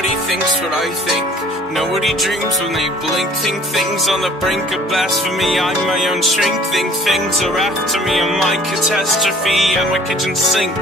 Nobody thinks what I think. Nobody dreams when they blink. Think things on the brink of blasphemy. I'm my own shrink. Think things are after me. I'm my catastrophe at my kitchen sink.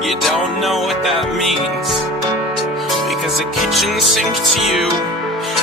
You don't know what that means. Because a kitchen sink to you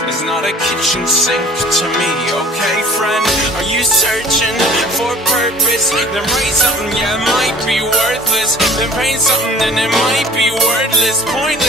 is not a kitchen sink to me, okay, friend? Are you searching for purpose? Then write something, yeah, it might be worthless. Then paint something, then it might be wordless. Pointless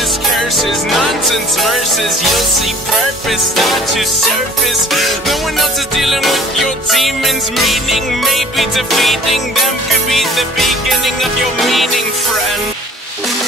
curses, nonsense verses. You'll see purpose start to surface. No one else is dealing with your demons, meaning maybe defeating them could be the beginning of your meaning, friend.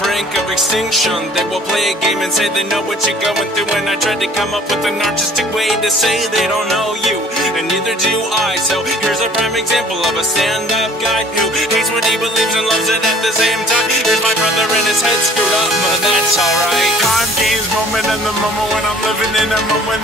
Brink of extinction. They will play a game and say they know what you're going through. And I tried to come up with an artistic way to say they don't know you, and neither do I. So here's a prime example of a stand up guy who hates what he believes and loves it at the same time. Here's my brother and his head screwed up, but that's alright. Time games, moment and the moment when I'm living in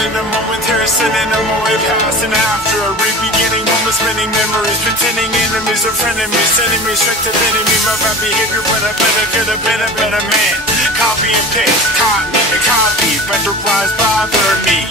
in a momentary sin in a moment past and after. A re-beginning moment spinning memories. Pretending enemies are frenemies sending me straight to enemy. My bad behavior but I better could have been a better man. Copy and paste caught me a copy. Better rise bother me.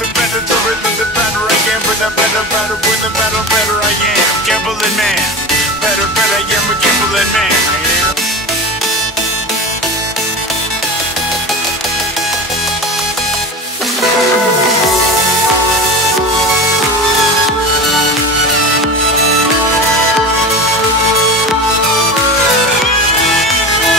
The better the rhythm the better I am. But the better better with the better better I am. Gambling man. Better better I am a gambling man. I am